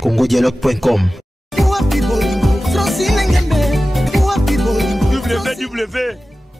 congodialogue.com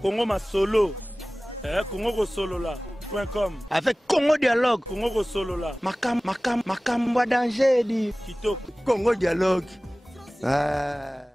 www.congo masolo eh, congo kosolola avec Congo Dialogue. Congo Kosolola. Makam, makam, makambo danger di. Kitoko. Congo Dialogue. Ah.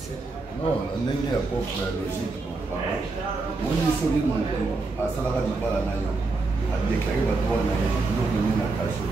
non na ndenge ya propre ya logique moni soki moto asalaka libala na yo adeklare bato wana ye biloko nini na kaso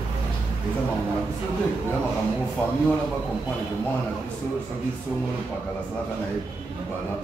eza makambo na biso te oya makambo ngo famille wana bacomprendre ke mwana na biso soki songolo pakala asalaka na ye libala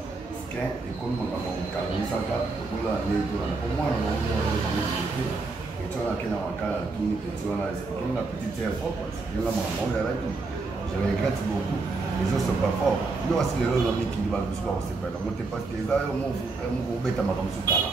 skin ekomi makambo kokanganisaka lokola na ndenge tolana po mwana na ye etiwana ake na makala atuni peti wana esikoki na petite ya propre yona makambo oyalaki je regrette beaucoup ezo sopa fort yo asi lelo na mikili bana biso bakosepela nango te parce que eza yo mokobeta makambo mosusu kala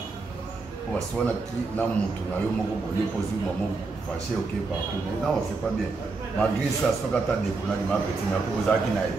mpo baswanaki na motu na yo moko boye mpo ozwi mamo fache oke partout mais non c'est pas bien malgré ça soki ata dekonaki mapeti na mpo ozalaki na ye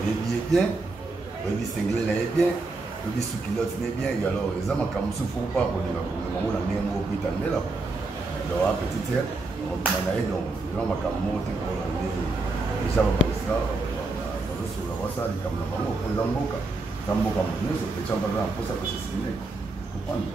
oyebi ye bien oyebi sengele na ye bien oyebi sukilote ne bien alors eza makambo mosusu fo mpa kolinga komema ngo na ndenge moko pita ndela donc a petit heure mobima na ye donc eza makambo moko te mpona nde deja babalisa bazosola basala likambo na bango mpo eza mboka eza mboka moto nyonso petia mpa aza na mposa kosesine kopanda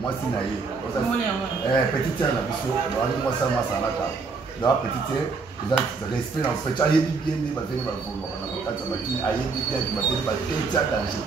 mwasi na ye eh, petit tiere na biso loani mwasi ya masalaka loa petit tiere eza respect na fete ayebi bien nde bazenge bavolwaka na bakati ya makini ayebi bien ti bateli bateti ya danger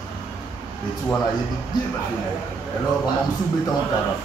eti wana ayebi bien bafe na ye alors bama mosusu betango kaka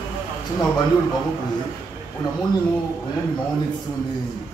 so na obandi oloba ngo boye mpo namoni ngo ongomi mango neti so nde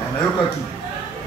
Eh, nayokaki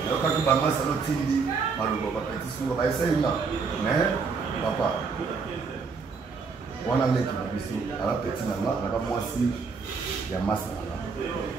nayokaki bamasa notindi maloba bapeti suka baesai nga mais papa wana leki na biso aza peti na nga naza mwasi ya masa na nga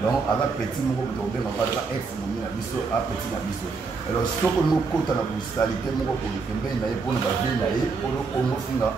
donc aza peti moko moto kobenga mpa aza ex momi na biso a peti na biso alors soko nokota na bosalite moko koye pembeni na ye mpo na bavie na ye mpo nokongofinga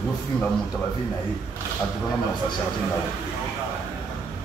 ozofinga moto ya bavie na ye atukanga mona sa charge na ye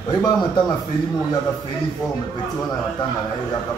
oyebaka matanga feli mo oyaka feli forme petit wana matanga na ye oyaka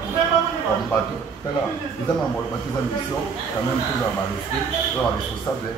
bato tala eza mambo aloba te eza mission quand même tozala barespect tozala baresponsable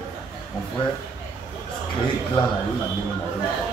mon frère créer clan na yo na ndenge na yo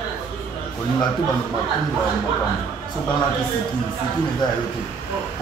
kolinga te bando matumbu ya makambo so bangaki sikini sikini eza ya yo te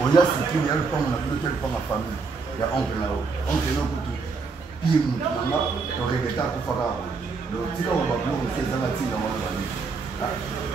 oya sikini ya lopango na bino te lopango ya famille ya oncle na yo oncle na yo kutu Pire mutu na nga to regrette akufa kaka boye. Donc tika ko ba biloko mosusu ezanga ntina wana ba nini.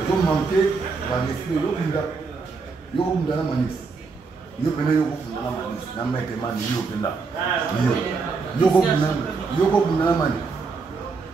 Ezo manque ba respect yo kunda. Yo kunda na manix. Yo pene yo kofunda na manix. Na meke mani yo penda. Yo. Yo kofunda yo kofunda na manix.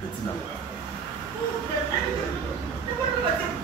Petit na nga.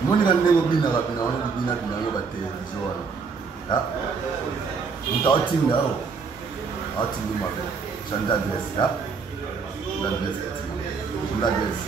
Moni ka ndenge obinaka bina wana bibina bina yango ba télévision wana. Ha? Moto aotinda o. Aotindi mabe. Change adresse ha. L'adresse petit na. Change adresse.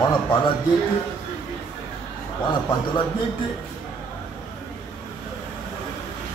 Wana pala bien te. Wana pantola bien te.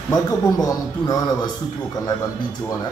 maki obombaka motu na yo na basuki okanga bambiti wana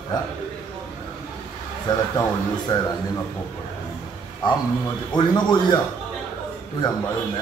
sala ntango olingi osalela ndenge ya propre amoningo te olinga koya toyamba yo me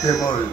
tema oyo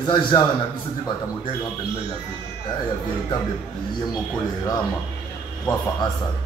eza genre na biso te bata modele wana pembeni ya eh, ya véritable ye moko le rama wafa asala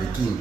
le king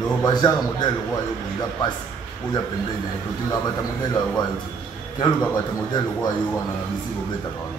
donc bagenre modele oyo ayo boyinga mpasi oya pembeni na ye totinga bata modele oyo ayo te keluka bata modele oyo ayo wana na miziki obetaka wana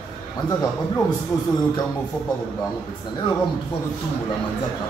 manzaka babilo mosika oso oyoki yango fo pa koloba yango peti nanga eloko motu mpo azotumbola manzaka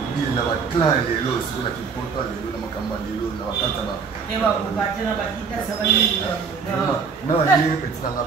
obili na baclan lelo siko na kipoto ya lelo na makambo ya lelo na bakati ya nabaye peti nanga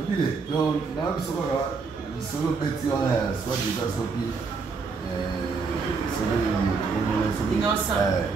obile na biso kaka Lisolo beti wana ya soit disant soki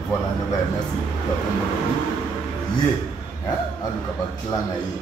voilà naba ya merci bakomolobi ye aluka bakla na ye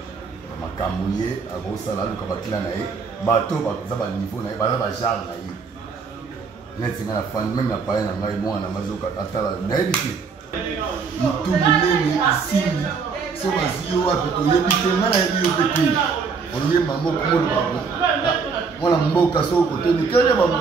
makambo ye akosala aluka bakla na ye bato baza baniveau na ye baza bajare na ye neti ngai na fani meme na paye na ngai mwana na ngai zoka atala nayebi te mutu munene isimbi so bazwi yo wapi toyebi te ngai nayebi yo mpe te oyemba moko mona bango mwana mboka so okotomi kende bango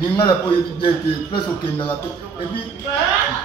lingala mpo oyebi bien te place okendaka te epuis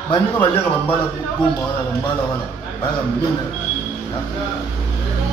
baninga baliaka bambala goma wana bambala wana bayaka minene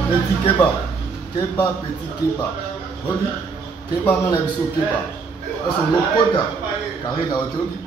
petit keba keba petit keba oyebi keba nga na biso keba parce lokota kare na otoyoki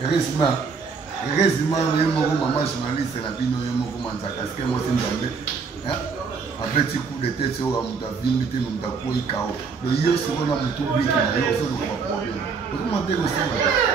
heureusement heureusement ye moko mama journaliste na bino ye moko manzaka sike mwasi nzambe abeti coup de tete oyo moto avimbi te moto akwei kao do yo soko na motu bliki na yo ozoluka problème okoma mpe kosala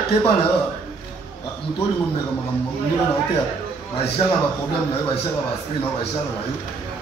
keba na yo moto olingo omeka makambo ndona na yo te bajala baproblème na yo bajala baspre na yo bajala na yo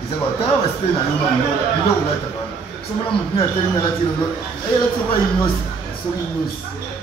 eza batala baspre na yo na biloko olataka somola motu natelemi alati lelo eyelati oba inosi soki inosi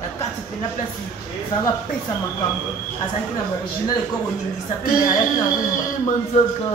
na kati mpenza place zala bapesa makambo azalaki na baoriginal ekoko oningisa mpe ayaki na rumba manzaka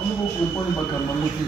omokokompone makambo yango te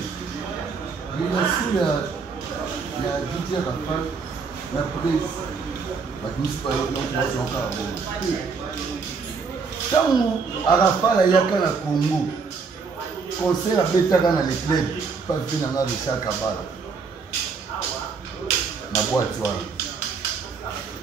lilasu ya ya didi ya rafal na prise batumisi bayoka bongo ntango arafal ayaka na congo concert abetaka na lecleb papi na nga richard kabala na bwati wana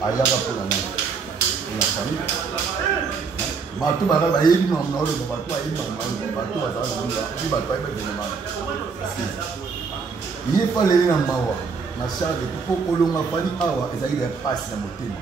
ayaka mpo na nani na fami bato baka bayebi mamu na oloba bato bayebi mamu na oloba bato bazala na oloba mpe bato bayebi babene mamu ye falele na mawa na charge mpo kolonga fali awa ezali ya mpasi na motema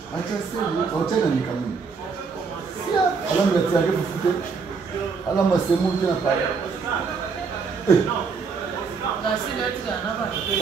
Acha sema, acha na nikamuni. Sia, ala mna tia ke fufute. Ala masemu tena pale. Eh.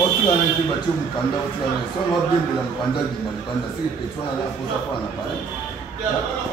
otula na ete batio mokanda otula na songo abembela mokanda bima libanda seke petro na laa posa mpona na pale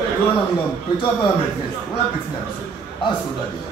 petro na ngambo petro apana maîtresse wana peti na biso asoda deja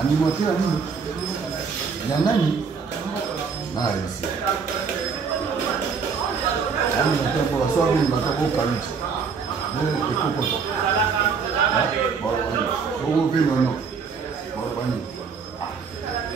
animateur ya nini ya nani Nice. Ami na tempo la soirée ni matako kaluti. Ne ekoko. Bongo pe nono. Bani.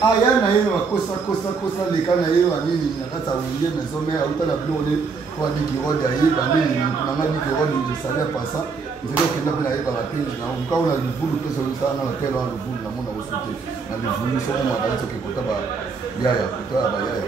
Aya na ye bakosa kosa kosa leka na ye wa nini na kati ya wenge maison mère auta na biloko mpo abiki rode ayeba nini moto na ngai abiki rode nzesali ya pasa nzela okenda mpe nayebaka te nkawo na livulu mpe solisala na hotel wana livulu namona oso te na livulu soko makali soki kota bayaya kota ya bayaya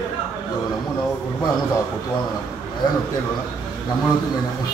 namona oloba yango ozaka koto wana aya na hotel wana namona te mai namona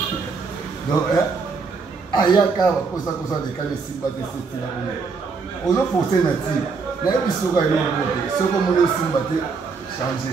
donc eh, ayaka bakosakosa dekani esimba te setina kuna ozoforce na ti nayebi soko ayeloko te soko omoni osimba te change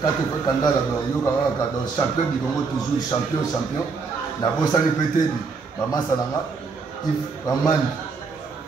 kate pe kandala no yoka kaka kadon champion du congo toujours champion champion nabosani pe te bamasa na nga if bamani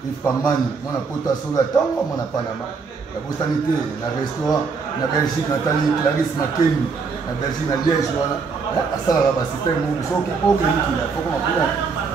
if bamani mwana poto asoki atango mwana panama nabosani te na restaurant na belgique natali clarisse makeni na belgique na liège wana eh, asalaka basystème moko soki okelikila foko makuna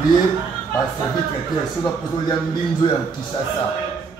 ye baservi traiter soki aposa olia mbinzo ya kinshasa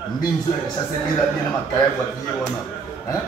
mbinzo ya kinshasa ebela bie na makaya bwa bie wana eh?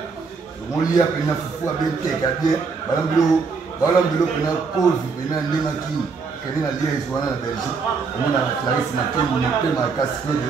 olia pena fufu ya beteka bien balambilo balambilo pena kozi pena ndenge kini kende na lia ezo wana na belgique omona na clarisse na kini motema ya kasi claude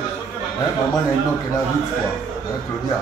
mama na enoke na vit kua claudia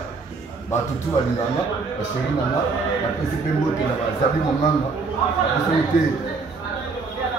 bato tu balinganga basheri nanga bapesi mpe mbote na bazabi monganga bapesaki te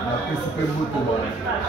napesi mpe mbote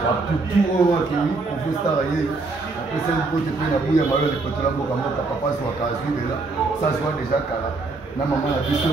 baputu oyo akei kuvestara ye napesi mbote mpe na buya mayo ya lipoto na mboka mboka papa zwaka azwi lela sazwa deja kala na mama na biso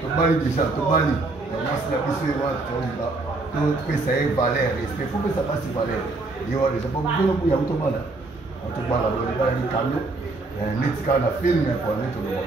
tobali deja tobali na mwasi na biso ye wana tolinga topesa ye valeur respect fo pesa basi valeur ye wana deja po yango tobala tobala bolobala mikando eh, neti kaka na film ya kola nde toloba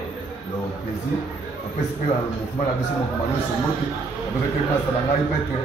le plaisir apesi mpe na mouvement na biso mouvement nyonso mbote abezaki nasa na ngai pete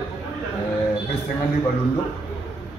eh, besenga nde balondo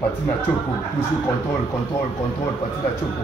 pati na choko toujours contrôle contrôle contrôle pati na choko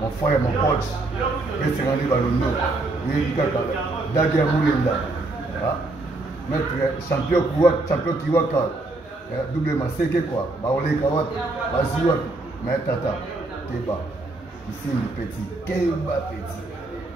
mon frère mon pote besenga nde balondo yebi kaka dadi ya molenda ah, maître champion kiwaka double maseke quoi baoleka wapi bazwi wapi me tata keba isimbi petit keba petit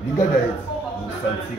ligada eti mosanti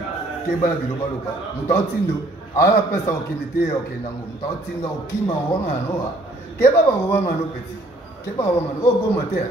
keba na bilobaloba moto aotindo aya pesa okende te okenda yango moto aotinda okima owangana noa keba bawangana no petit keba bawangana ogoma te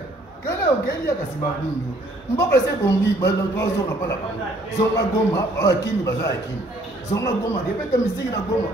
kele okelia kasi babundo mboka ese ebongi bazonga mpo na bango zonga goma bakimi ah, baza ya kimi zonga goma kebeta misiki na goma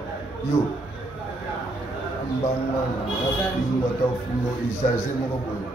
yo mbanga nafingo ata ofingo echange moko boye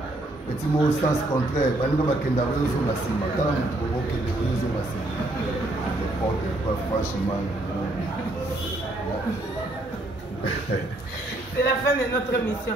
eti moko sens contraire baninga bakenda oyozonga nsima tala moto kokokende oyozonga nsima n'importe quoi franchement C'est la fin de notre émission.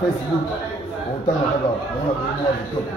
facebook otanga kaka mona koyemona kitoko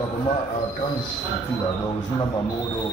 bakoma cange tila donc jour na bango do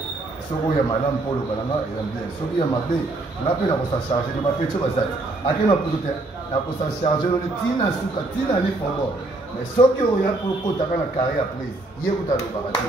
soki oya malamu mpo oloba nanga eza bien soki ya mabe nga mpe nakosa charge na bapetio bazati ake na poto te nakosa charge noni ntina suka ntina lifongo mais soki oya mpo okotaka na carrière prise ye kuta alobaka te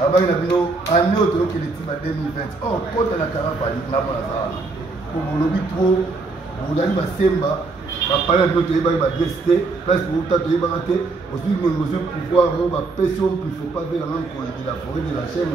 alobaki na bino ane oyo toyokeli ntima 2020 or kota na karabali nga mpo naza wana mpo bolobi tro bozali basemba bapaya bino toyebaki badresse te place bouta toyebaka te ozwi ndenge ozwi pouvoir mo bapesi yo mpo il faut pas belanga nkoli de la forêt de la chaine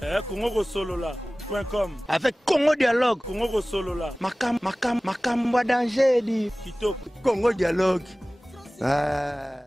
eh, kongo kosolola Com. Avec Congo Dialogue. Congo Kosolola. Makam, makam, makambo danger di. Kitoko. Congo Dialogue. Ah.